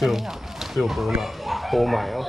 就就多买，多买哦。